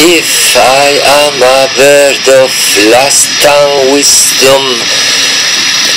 If I am a bird of last tongue wisdom,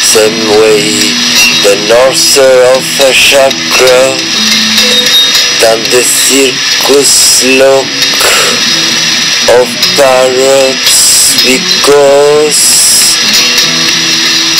same way the norther of a chakra, than the circus look of parrots, because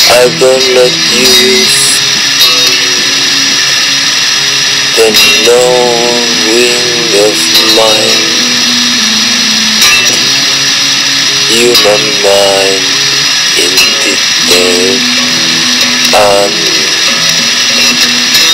I do not use the knowing of mine, human mind in detail, and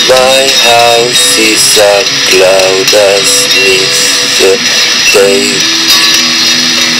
my house is a cloud as needs the day.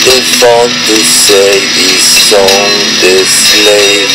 The font to say this song, the slave,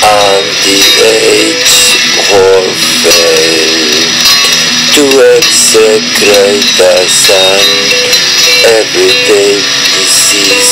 and the age warfare to execrate as an everyday disease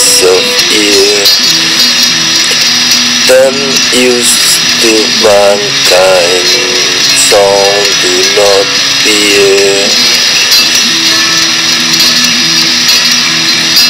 of ear. Them used to mankind, song do not fear.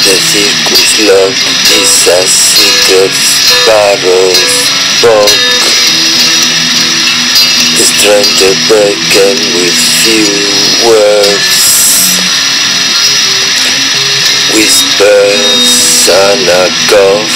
The circus love is a secret sparrow's book. The stranger beckon with few words, whispers and a cough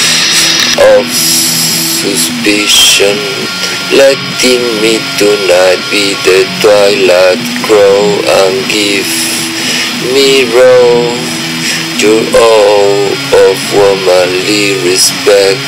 of suspicion. Letting me tonight be the twilight grow and give me row to all of womanly respect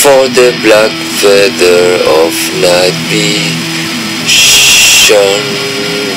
for the black feather of night vision.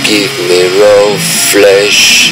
Give me raw flesh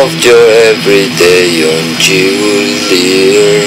of your everyday Julia.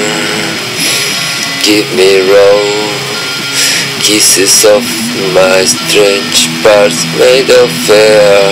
Give me raw kisses of my strange parts made of air.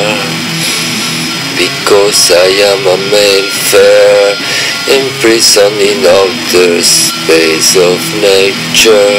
Because I am a male fair, imprisoned in outer space of nature.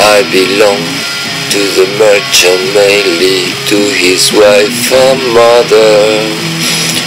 I belong to the merchant mainly to his wife and mother.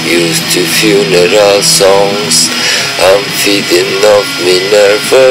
Used to funeral songs, I'm feeding off me nervous.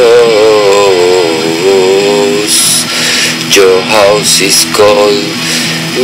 Your house is called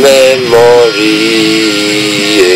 memory.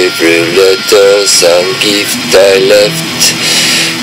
Every letters and gift I left.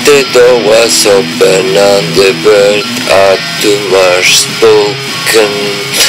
The door was open and the bird had too much spoken.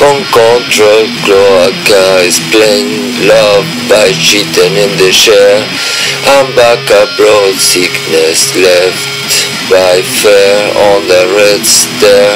Con control cloaca explained love by cheating in the share. And back abroad sickness left by fear on the red stair.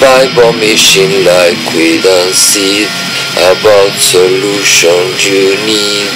By vomiting liquid and seed about solution you need.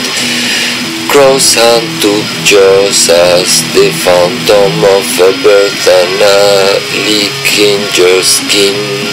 Cross hand took yours as the phantom of a birth and a leak in your skin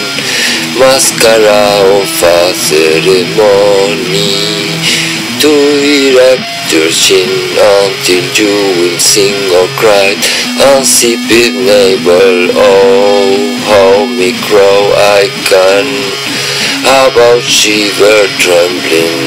mascara a ceremony. To erect your chin until you will sing or cry. Navel oh how me crow I can. About shiver trembling.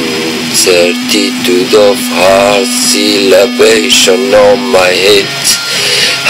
Certitude of heart syllabation on my head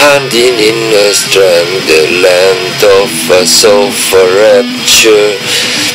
handing in a strength the length of a soul for rapture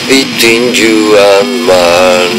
between you and man.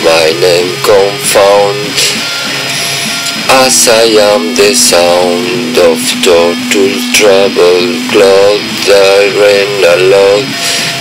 My name confound as I am the sound of total trouble cloud iron aloud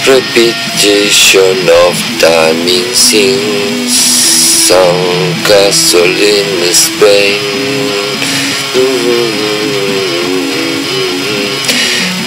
repetition of time in sings song castle in Spain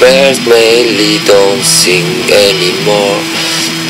Birds mainly don't sing anymore.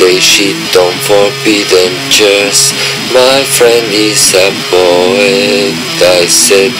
They shit on forbidden chairs. My friend is a poet I said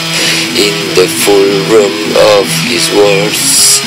in the full room of his words.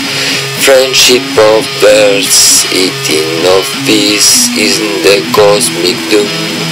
Friendship of birds, eating of peace Isn't the cosmic doom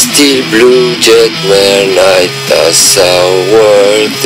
Still blue jet mare night as our world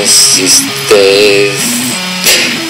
assisted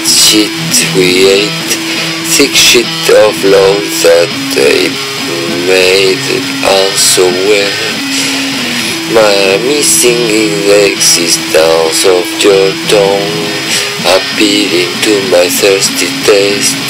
Shit we ate Thick shit of love that they made unso well My missing existence of your tongue, appealing to my thirsty taste.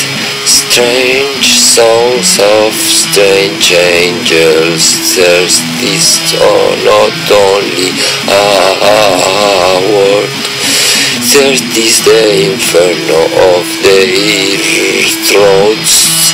Strange songs of strange angels, thirsty or not only a word. Thirst is the inferno of the ear throats,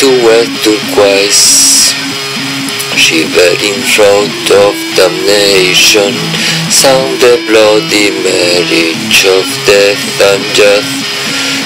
to wet turquoise shivering throat of damnation, sound the bloody marriage of death and death,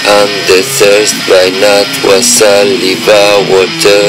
and the thirst by night was saliva water,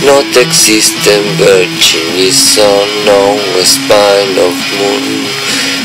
not existent virgin is unknown, a spine of moon,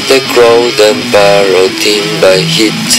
the crowd and parroting by heat,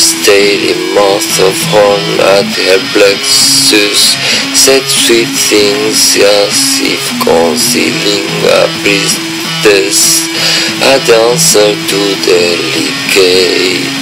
staring mouth of horn at her plexus, said sweet things as if concealing a priestess, a dancer to delicate.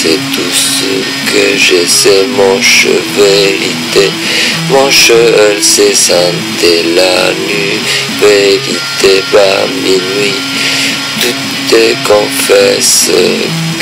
C'est tout ce que je sais, mon cheveu vérité, mon cheveu c'est santé la nuit, vérité bas minuit, tout te confesse.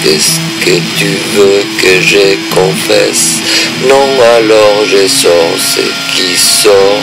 Qu'est-ce que tu veux que je confesse? Non, alors je sors ce qui sort.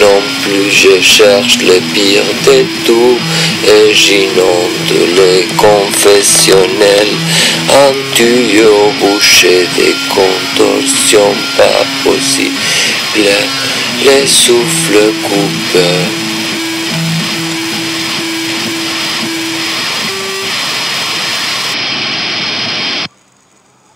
Non plus je cherche le pire de tout. Et j'inonde les confessionnels. Un tuyau bouché de contorsions pas possibles. Les souffles coupés